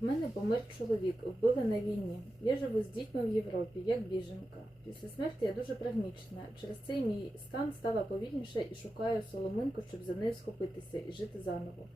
В мене помер чоловік, вбили на війні. Я живу з дітьми в Європі, як біженка. Після смерті я дуже прагмічна. Через цей мій стан стала повільніше і шукаю соломинку, щоб за нею схопитися і жити заново.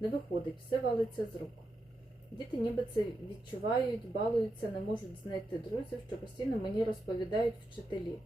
Не виходить, все валиться з рук. Діти ніби це відчувають, балуються, не можуть знайти друзів, що постійно мені розповідають вчителі.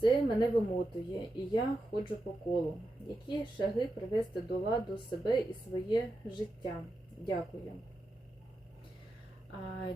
Це мене вимотує, і я ходжу по колу. Які шаги привести до ладу себе і своє життя? Дякую.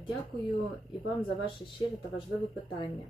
Дякую і вам за ваше щире та важливе питання.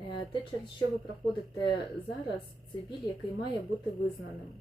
Е, Те, через що ви проходите зараз, це біль, який має бути визнаним.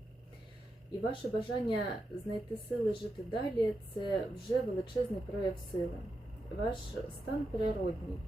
І ваше бажання знайти сили жити далі це вже величезний прояв сили. Ваш стан природній.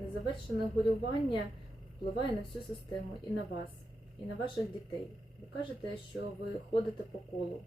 Незавершене горювання впливає на всю систему і на вас, і на ваших дітей. Ви кажете, що ви ходите по колу.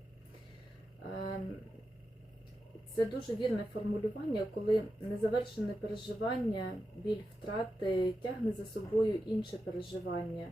Це дуже вірне формулювання, коли незавершене переживання, біль втрати тягне за собою інше переживання.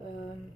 Ем,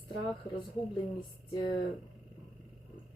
Страх, розгубленість е,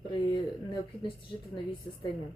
при необхідності жити в новій системі.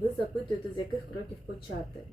Ви запитуєте, з яких кроків почати.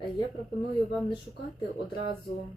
Е, Я пропоную вам не шукати одразу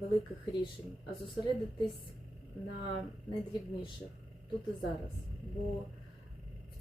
великих рішень, а зосередитись на найдрібніших тут і зараз, бо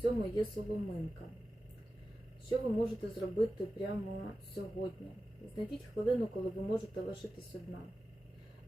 цьому є соломинка. Що ви можете зробити прямо сьогодні? Знайдіть хвилину, коли ви можете лишитись одна.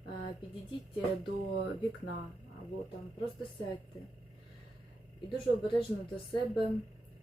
Е, Підійдіть е, до вікна або там просто сядьте і дуже обережно до себе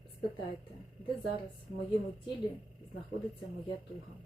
спитайте, де зараз в моєму тілі знаходиться моя туга.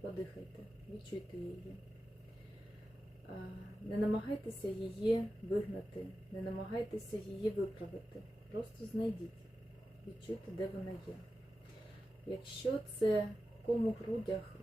Подихайте, відчуйте її. Не намагайтеся її вигнати, не намагайтеся її виправити. Просто знайдіть, відчуйте, де вона є. Якщо це ком у грудях,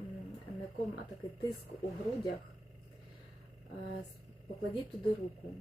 не ком, а такий тиск у грудях, е, покладіть туди руку,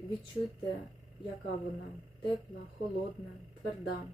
відчуйте, яка вона тепла, холодна, тверда.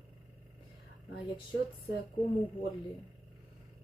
Якщо це ком у горлі,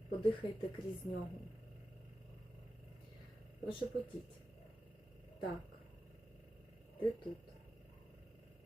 подихайте крізь нього. Прошепотіть. Так, ти тут.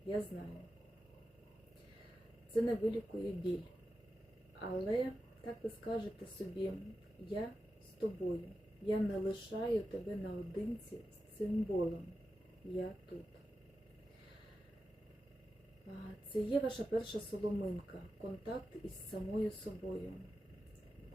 Я знаю. Це не вилікує біль. Але так ви скажете собі, я з тобою. Я не лишаю тебе наодинці з цим болем. Я тут. Це є ваша перша соломинка, контакт із самою собою.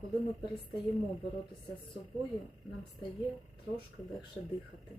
Коли ми перестаємо боротися з собою, нам стає трошки легше дихати.